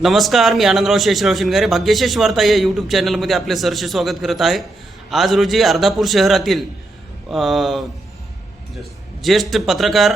नमस्कार मी आनंदराव शेषराव शिंगारे. भाग्यशेष वार्ता या यूट्यूब चॅनलमध्ये आपले सहर्ष स्वागत करत आहे. आज रोजी अर्धापूर शहरातील ज्येष्ठ पत्रकार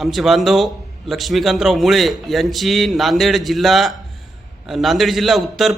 आमचे बांधव लक्ष्मीकांतराव मुळे यांची नांदेड जिल्हा नांदेड जिल्हा उत्तर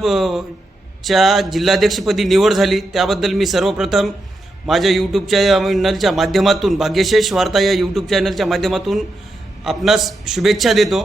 च्या जिल्हाध्यक्षपदी निवड झाली. त्याबद्दल मी सर्वप्रथम माझ्या यूट्यूबच्या चॅनलच्या माध्यमातून भाग्यशेष वार्ता या यूट्यूब चॅनलच्या माध्यमातून आपणास शुभेच्छा देतो.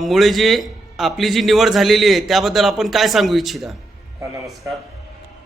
मुळेजी आपली जी निवड झालेली आहे त्याबद्दल आपण काय सांगू इच्छिता? हा, नमस्कार.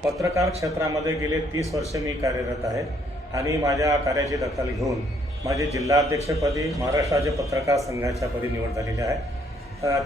पत्रकार क्षेत्रामध्ये गेले तीस वर्ष मी कार्यरत आहे आणि माझ्या कार्याची दखल घेऊन माझे जिल्हाध्यक्षपदी महाराष्ट्र राज्य पत्रकार संघाच्या पदी निवड झालेली आहे.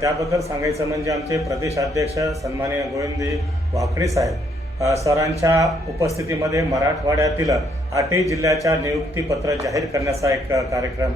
त्याबद्दल सांगायचं म्हणजे आमचे प्रदेशाध्यक्ष सन्माननीय गोविंदजी वाकडे साहेब सरांच्या उपस्थितीमध्ये मराठवाड्यातील आठही जिल्ह्याच्या नियुक्तीपत्र जाहीर करण्याचा एक कार्यक्रम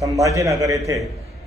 संभाजीनगर येथे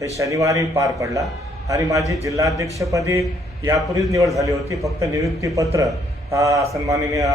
हे शनिवारी पार पडला. आणि माझी जिल्हाध्यक्षपदी यापूर्वीच निवड झाली होती. फक्त नियुक्तीपत्र अ, सन्माननीय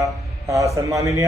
सन्माननीय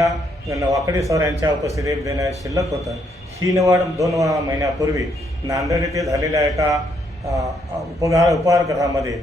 वाकडे सर यांच्या उपस्थितीत देणं शिल्लक होतं. ही निवड दोन महिन्यापूर्वी नांदेड येथे झालेल्या एका अ, उपहार उपहारगृहामध्ये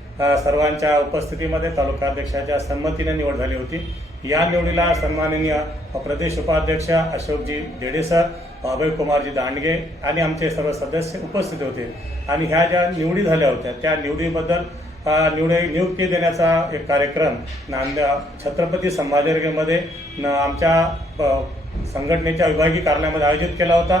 सर्वांच्या उपस्थितीमध्ये तालुकाध्यक्षाच्या संमतीने निवड झाली होती. या निवडीला सन्माननीय प्रदेश उपाध्यक्ष अशोकजी देडेसर अभय कुमारजी दांडगे आणि आमचे सर्व सदस्य उपस्थित होते. आणि ह्या ज्या निवडी झाल्या होत्या त्या निवडीबद्दल अ, निवडी नियुक्ती देण्याचा एक कार्यक्रम नांद छत्रपती संभाजीनगरमध्ये न आमच्या संघटनेच्या विभागीय कार्यालयामध्ये आयोजित केला होता.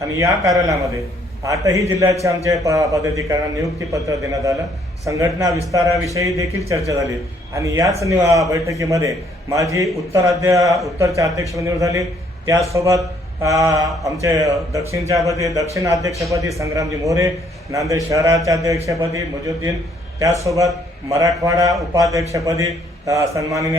आणि या कार्यालयामध्ये आठही जिल्ह्याचे आमचे प पदाधिकाऱ्यांना नियुक्तीपत्र देण्यात आलं. संघटना विस्ताराविषयी देखील चर्चा झाली. आणि याच बैठकीमध्ये माझी उत्तराध्य उत्तरच्या अध्यक्ष निवड झाली. त्यासोबत आमचे दक्षिणच्या पदी दक्षिण अध्यक्षपदी संग्रामजी मोरे नांदेड शहराच्या अध्यक्षपदी मुजुद्दीन त्याचसोबत मराठवाडा उपाध्यक्षपदी सन्माननीय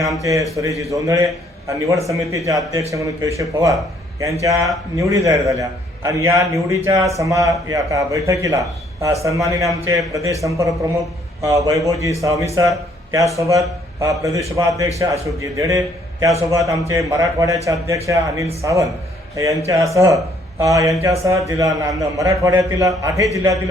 आमचे सुरेशजी जोंधळे आणि निवड समितीचे अध्यक्ष म्हणून केशव पवार यांच्या निवडी जाहीर झाल्या. आणि या निवडीच्या समा या का बैठकीला अ, सन्माननीय आमचे प्रदेश संपर्क प्रमुख वैभवजी स्वामी सर त्यासोबत प्रदेश उपाध्यक्ष अशोकजी देडे त्यासोबत आमचे मराठवाड्याचे अध्यक्ष अनिल सावंत यांच्यासह यांच्यासह जिल्हा नांद मराठवाड्यातील आठही जिल्ह्यातील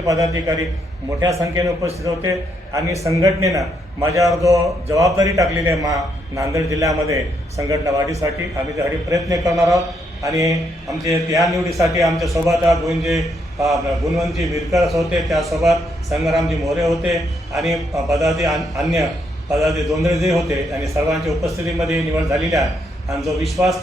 पदाधिकारी मोठ्या संख्येने उपस्थित होते. आणि संघटनेनं माझ्यावर जो जबाबदारी टाकलेली आहे मा नांदेड जिल्ह्यामध्ये संघटना वाढीसाठी आम्ही त्यासाठी प्रयत्न करणार आहोत. आणि आमचे या निवडीसाठी आमच्यासोबत गोविंदजी गुणवंतजी विरकरस होते. त्यासोबत संग्रामजी मोरे होते आणि पदाधी अन्य पदाधी जोंधळेजी होते. आणि सर्वांच्या उपस्थितीमध्ये निवड झालेली आहे. आणि जो विश्वास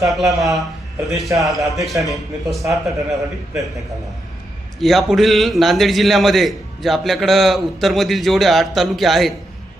टाकला मा प्रदेशच्या अध्यक्षांनी मी तो सार्थ करण्यासाठी प्रयत्न केला यापुढील नांदेड जिल्ह्यामध्ये जे आपल्याकडं उत्तरमधील जेवढे आठ तालुके आहेत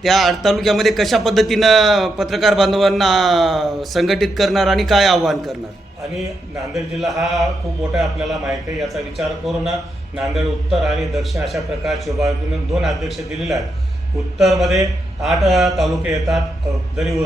त्या आठ तालुक्यामध्ये कशा पद्धतीनं पत्रकार बांधवांना संघटित करणार आणि काय आव्हान करणार? आणि नांदेड जिल्हा हा खूप मोठा आहे, आपल्याला माहिती आहे याचा विचार करून नांदेड उत्तर आणि दक्षिण अशा प्रकारचे विभाग दोन अध्यक्ष दिलेले आहेत. उत्तरमध्ये आठ तालुके येतात जरी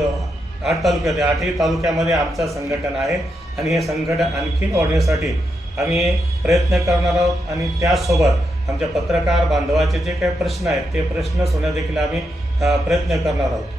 आठ तालुके होते आठही तालुक्यामध्ये आमचं संघटन आहे आणि हे संघटन आणखीन वाढण्यासाठी आम्ही प्रयत्न करणार आहोत आणि त्याचसोबत आमच्या पत्रकार बांधवाचे जे काही प्रश्न आहेत ते प्रश्न सोडण्यात देखील आम्ही प्रयत्न करणार आहोत.